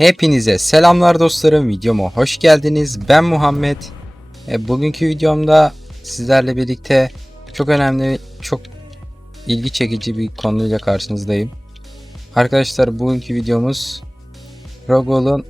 Hepinize selamlar dostlarım. Videoma hoş geldiniz. Ben Muhammed. E, bugünkü videomda sizlerle birlikte çok önemli, çok ilgi çekici bir konuyla karşınızdayım. Arkadaşlar bugünkü videomuz Rogol'un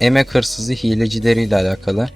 emek hırsızı hilecileriyle alakalı.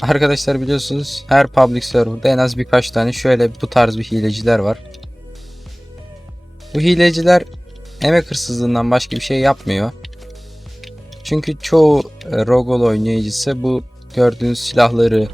Arkadaşlar biliyorsunuz her public serverda en az birkaç tane şöyle bu tarz bir hileciler var. Bu hileciler emek hırsızlığından başka bir şey yapmıyor. Çünkü çoğu e, Rogol oynayıcısı bu gördüğünüz silahları,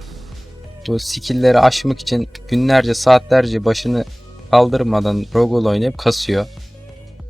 bu skill'leri aşmak için günlerce saatlerce başını kaldırmadan Rogol oynayıp kasıyor.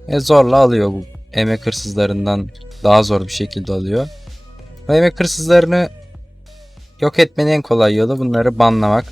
Ve zorla alıyor bu emek hırsızlarından daha zor bir şekilde alıyor. Bu emek hırsızlarını yok etmenin en kolay yolu bunları banlamak.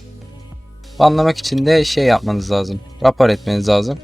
Banlamak için de şey yapmanız lazım. Rapor etmeniz lazım.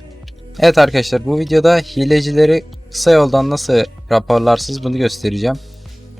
Evet arkadaşlar bu videoda hilecileri kısa yoldan nasıl raporlarsınız bunu göstereceğim.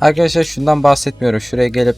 Arkadaşlar şundan bahsetmiyorum. Şuraya gelip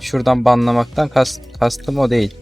şuradan banlamaktan kast, kastım o değil.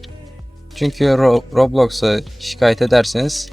Çünkü Ro- Roblox'a şikayet ederseniz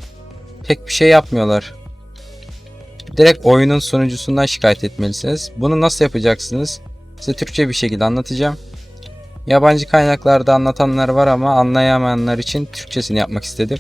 pek bir şey yapmıyorlar. Direkt oyunun sunucusundan şikayet etmelisiniz. Bunu nasıl yapacaksınız? Size Türkçe bir şekilde anlatacağım. Yabancı kaynaklarda anlatanlar var ama anlayamayanlar için Türkçesini yapmak istedim.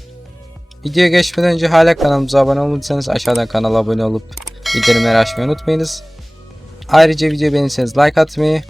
Videoya geçmeden önce hala kanalımıza abone olmadıysanız aşağıdan kanala abone olup bildirimleri açmayı unutmayınız. Ayrıca videoyu beğenirseniz like atmayı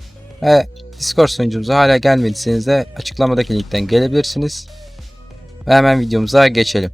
ve Discord sunucumuza hala gelmediyseniz de açıklamadaki linkten gelebilirsiniz. Ve hemen videomuza geçelim.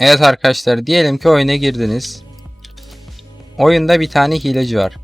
Evet arkadaşlar diyelim ki oyuna girdiniz. Oyunda bir tane hileci var.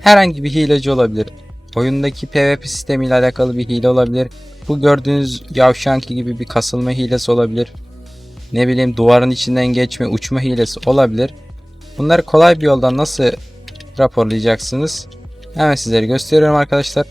Herhangi bir hileci olabilir. Oyundaki PvP sistemiyle alakalı bir hile olabilir. Bu gördüğünüz yavşanki gibi bir kasılma hilesi olabilir ne bileyim duvarın içinden geçme, uçma hilesi olabilir. Bunları kolay bir yoldan nasıl raporlayacaksınız? Hemen sizlere gösteriyorum arkadaşlar.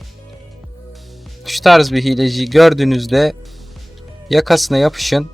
Şu tarz bir hileciyi gördüğünüzde yakasına yapışın.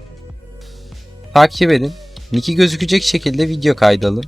Takip edin. Nick'i gözükecek şekilde video kaydalın.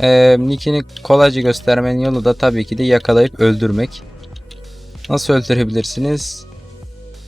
Ee, Nick'ini kolayca göstermenin yolu da tabii ki de yakalayıp öldürmek. Nasıl öldürebilirsiniz?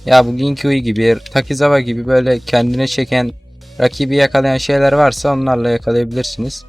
Ya bu Ginkui gibi, Takizawa gibi böyle kendine çeken, rakibi yakalayan şeyler varsa onlarla yakalayabilirsiniz.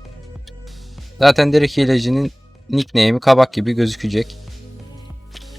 Zaten direkt hilecinin nickname'i kabak gibi gözükecek.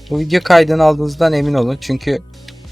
Bu video kaydını aldığınızdan emin olun çünkü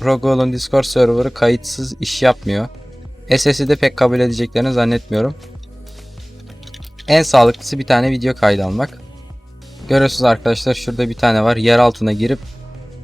Rogol'un Discord serverı kayıtsız iş yapmıyor. SS'i de pek kabul edeceklerini zannetmiyorum. En sağlıklısı bir tane video kaydı almak. Görüyorsunuz arkadaşlar şurada bir tane var. Yer altına girip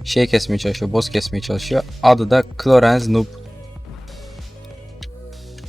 şey kesmeye çalışıyor, boss kesmeye çalışıyor. Adı da Clarence Noob.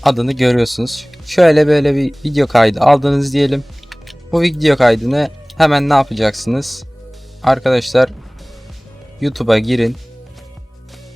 Adını görüyorsunuz. Şöyle böyle bir video kaydı aldınız diyelim. Bu video kaydını hemen ne yapacaksınız? Arkadaşlar YouTube'a girin.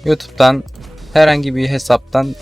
YouTube'dan herhangi bir hesaptan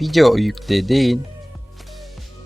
video yükle deyin.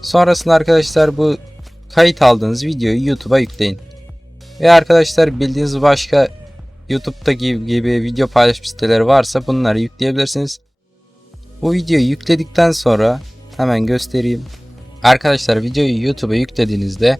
Sonrasında arkadaşlar bu kayıt aldığınız videoyu YouTube'a yükleyin. Ve arkadaşlar bildiğiniz başka YouTube'da gibi, video paylaşım siteleri varsa bunları yükleyebilirsiniz. Bu videoyu yükledikten sonra hemen göstereyim. Arkadaşlar videoyu YouTube'a yüklediğinizde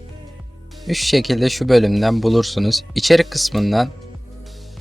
üç şekilde şu bölümden bulursunuz. İçerik kısmından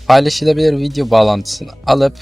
paylaşılabilir video bağlantısını alıp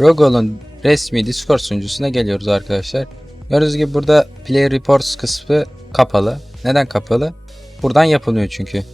Rogol'un resmi Discord sunucusuna geliyoruz arkadaşlar. Gördüğünüz gibi burada Play Reports kısmı kapalı. Neden kapalı? Buradan yapılmıyor çünkü.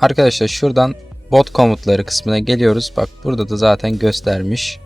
Arkadaşlar şuradan bot komutları kısmına geliyoruz. Bak burada da zaten göstermiş.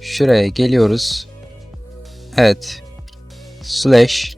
Şuraya geliyoruz. Evet. Slash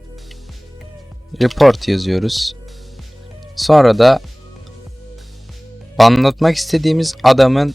report yazıyoruz. Sonra da anlatmak istediğimiz adamın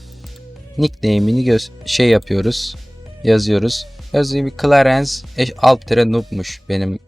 nickname'ini göz şey yapıyoruz. Yazıyoruz. Yazıyor bir Clarence eş- alt tire noob'muş benim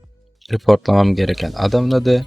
reportlamam gereken adamın adı.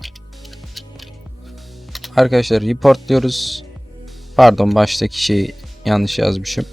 Arkadaşlar report diyoruz. Pardon baştaki şeyi yanlış yazmışım.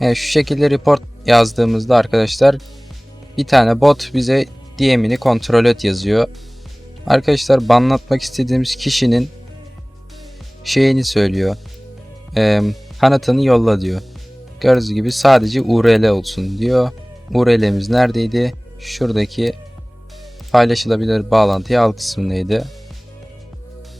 Evet şu şekilde report yazdığımızda arkadaşlar bir tane bot bize DM'ini kontrol et yazıyor. Arkadaşlar banlatmak istediğimiz kişinin şeyini söylüyor. Ee, kanıtını yolla diyor. Gördüğünüz gibi sadece URL olsun diyor. URL'miz neredeydi? Şuradaki paylaşılabilir bağlantıyı al kısmındaydı.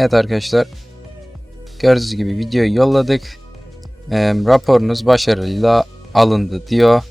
Evet arkadaşlar. Gördüğünüz gibi videoyu yolladık. Ee, raporunuz başarıyla alındı diyor.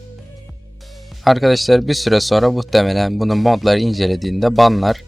arkadaşlar bir süre sonra muhtemelen bunun modları incelediğinde banlar.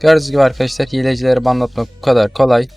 Gördüğünüz gibi arkadaşlar hilecileri banlatmak bu kadar kolay.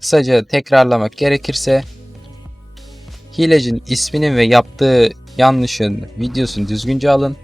Kısaca tekrarlamak gerekirse hilecinin isminin ve yaptığı yanlışın videosunu düzgünce alın.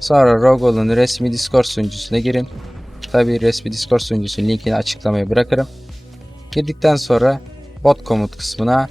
Sonra Rogol'un resmi Discord sunucusuna girin. Tabi resmi Discord sunucusunun linkini açıklamaya bırakırım. Girdikten sonra bot komut kısmına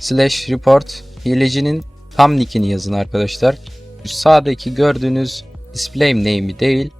slash report hilecinin tam nickini yazın arkadaşlar. Sağdaki gördüğünüz display name'i değil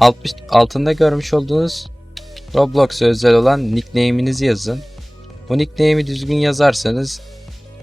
alt, altında görmüş olduğunuz Roblox'a özel olan nickname'inizi yazın. Bu nickname'i düzgün yazarsanız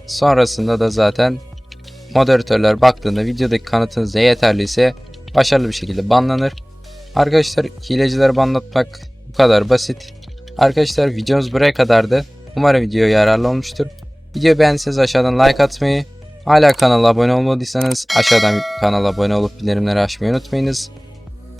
sonrasında da zaten moderatörler baktığında videodaki kanıtınız da yeterliyse başarılı bir şekilde banlanır. Arkadaşlar hilecileri banlatmak bu kadar basit. Arkadaşlar videomuz buraya kadardı. Umarım video yararlı olmuştur. Video beğendiyseniz aşağıdan like atmayı, hala kanala abone olmadıysanız aşağıdan kanala abone olup bildirimleri açmayı unutmayınız.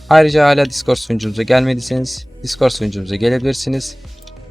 Ayrıca hala Discord sunucumuza gelmediyseniz Discord sunucumuza gelebilirsiniz.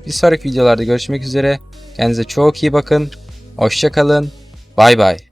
Bir sonraki videolarda görüşmek üzere. Kendinize çok iyi bakın. Hoşçakalın. Bay bay.